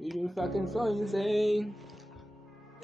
You been fucking so insane.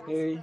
Hey.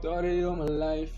Story of my life.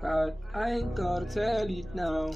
But I ain't gotta tell it now.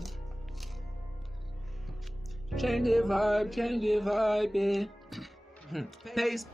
Change the vibe, change the vibe, yeah. Pace,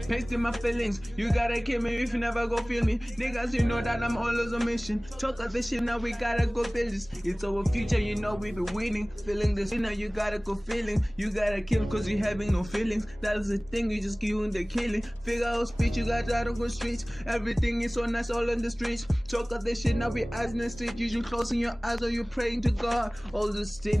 pace in my feelings. You gotta kill me if you never go feel me. Niggas, you know that I'm always on mission. Talk of this shit, now we gotta go build this. It's our future, you know we be winning. Feeling this, now you gotta go feeling. You gotta kill cause you having no feelings. That's the thing, you just killing the killing. Figure out speech, you gotta out of the streets. Everything is so nice all in the streets. Talk of this shit, now we eyes in the street. You just closing your eyes or you praying to God. All this shit,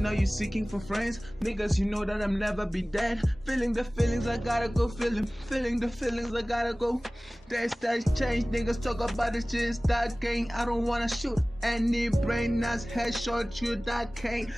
now you seeking for friends. Niggas, you know that I'm never be dead. Feeling the feelings, I gotta go feeling. Feeling the feelings, I gotta go. That's that change. Niggas talk about this shit, start gang. I don't wanna shoot any brain nuts, headshot you that can't.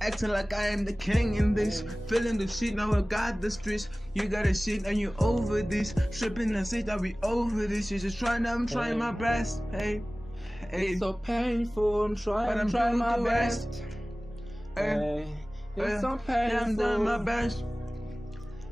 Acting like I am the king in this. Feeling the shit, now I got the streets. You got a shit and you over this. Stripping the shit, that we over this. You just trying, I'm trying my best. Hey, hey. It's so painful, I'm trying, But I'm trying my the best. Hey, Hey. hey. It's so Yeah, I'm doing my best.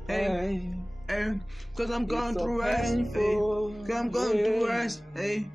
Hey, Hey. Hey. Cause I'm going so through rest. Hey. painful. Cause I'm going through rest. Hey.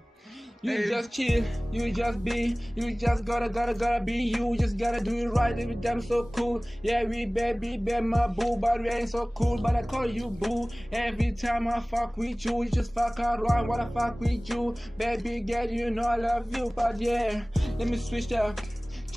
You Hey. just chill, you just be, you just gotta, gotta, gotta be you. Just gotta do it right every time, so cool. Yeah, we baby, be my boo, but we ain't so cool. But I call you boo every time I fuck with you. You just fuck around, wanna fuck with you, baby girl. You know I love you, but yeah, let me switch up.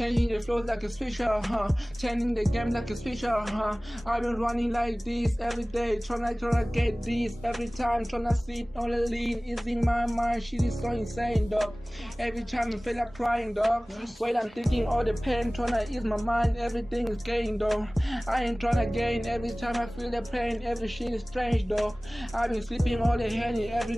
Changing the flows like a switcher, huh? Changing the game like a switcher, huh? I've been running like this every day, tryna tryna get this every time, tryna sit on the lean. is in my mind, shit is so insane, dog. Every time I feel like crying, dog. Wait, I'm thinking all the pain, tryna ease my mind, everything is gain, dog. I ain't tryna gain every time I feel the pain, every shit is strange, dog. I've been sleeping all the henny every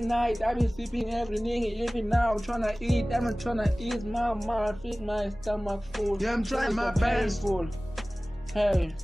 night, I've been sleeping every nigga, even now. I'm tryna eat, I'm tryna ease my mind, feed my stomach full. Yeah, I'm trying my best. painful. Hey,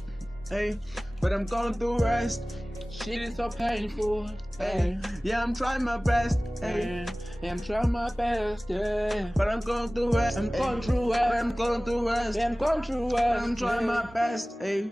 Hey. But I'm going through rest. shit is so painful. Hey. Yeah, I'm trying my best. Hey. yeah, I'm trying my best. Yeah, But I'm going through rest. I'm going through it. I'm going through rest. I'm going through. But I'm trying my best. Hey.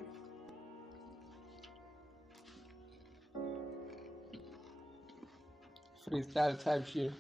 freestyle type shit.